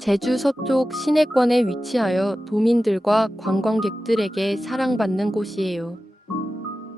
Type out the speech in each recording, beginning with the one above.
제주 서쪽 시내권에 위치하여 도민들과 관광객들에게 사랑받는 곳이에요.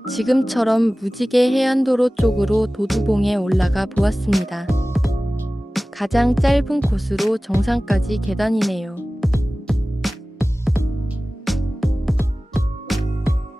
지금처럼 무지개 해안도로 쪽으로 도두봉에 올라가 보았습니다. 가장 짧은 코스로 정상까지 계단이네요.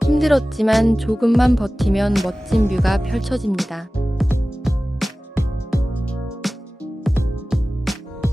힘들었지만 조금만 버티면 멋진 뷰가 펼쳐집니다.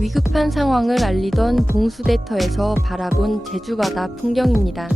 위급한 상황을 알리던 봉수대터에서 바라본 제주바다 풍경입니다.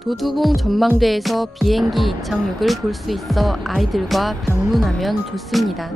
도두봉 전망대에서 비행기 이착륙을 볼 수 있어 아이들과 방문하면 좋습니다.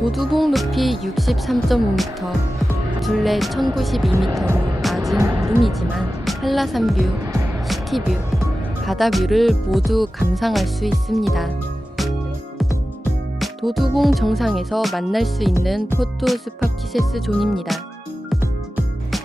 도두봉 높이 63.5m, 둘레 1092m로 낮은 오름이지만 한라산뷰, 시티뷰, 바다뷰를 모두 감상할 수 있습니다. 도두봉 정상에서 만날 수 있는 포토 스파키세스 존입니다.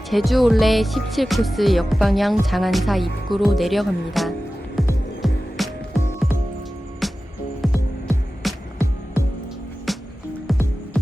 제주 올레 17코스 역방향 장안사 입구로 내려갑니다.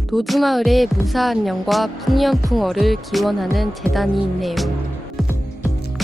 도주마을에 무사한 영과 풍년풍어를 기원하는 재단이 있네요.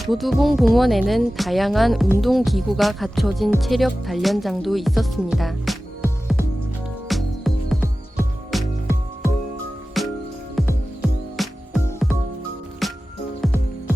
도두봉 공원에는 다양한 운동기구가 갖춰진 체력 단련장도 있었습니다.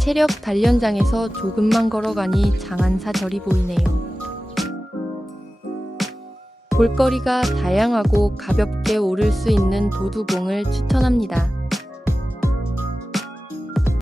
체력 단련장에서 조금만 걸어가니 장안사절이 보이네요. 볼거리가 다양하고 가볍게 오를 수 있는 도두봉을 추천합니다.